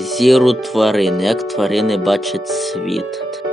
зіру тварин, як тварини бачать світ.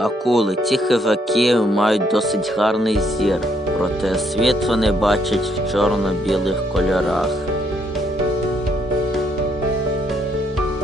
Акули, ті хижаки мають досить гарний зір, проте світ вони бачать в чорно-білих кольорах.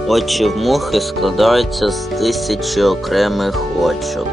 Очі в мухи складаються з тисячі окремих очок.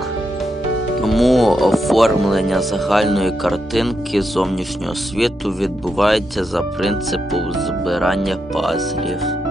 Тому оформлення загальної картинки зовнішнього світу відбувається за принципом збирання пазлів.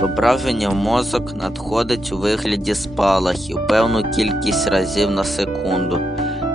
Зображення в мозок надходить у вигляді спалахів певну кількість разів на секунду.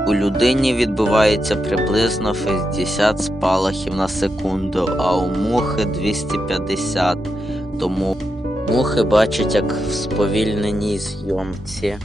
У людині відбувається приблизно 60 спалахів на секунду, а у мухи 250. Тому мухи бачать як в сповільненій зйомці.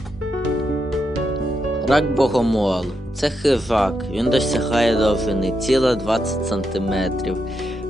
Рак богомол це хижак. Він досягає довжини тіла 20 см.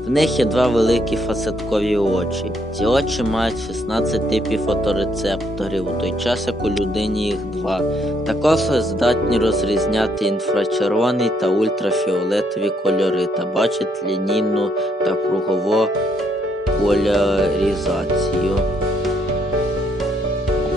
В них є два великі фасеткові очі. Ці очі мають 16 типів фоторецепторів, у той час як у людині їх два. Також здатні розрізняти інфрачервоний та ультрафіолетові кольори та бачать лінійну та кругову поляризацію.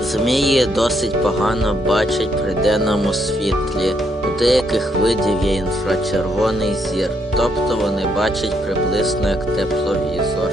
Змії досить погано бачать при денному світлі. Деяких видів є інфрачервоний зір, тобто вони бачать приблизно як тепловізор.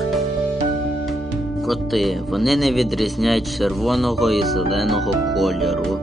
Коти вони не відрізняють червоного і зеленого кольору.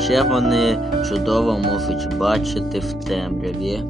Ще вони чудово можуть бачити в темряві.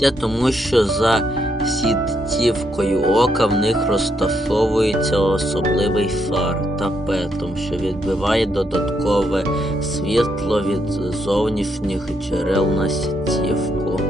Це тому, що за сітківкою ока в них розташовується особливий шар тапетом, що відбиває додаткове світло від зовнішніх джерел на сітівку.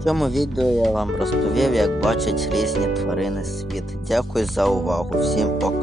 В цьому відео я вам розповів, як бачать різні тварини світ. Дякую за увагу. Всім пока.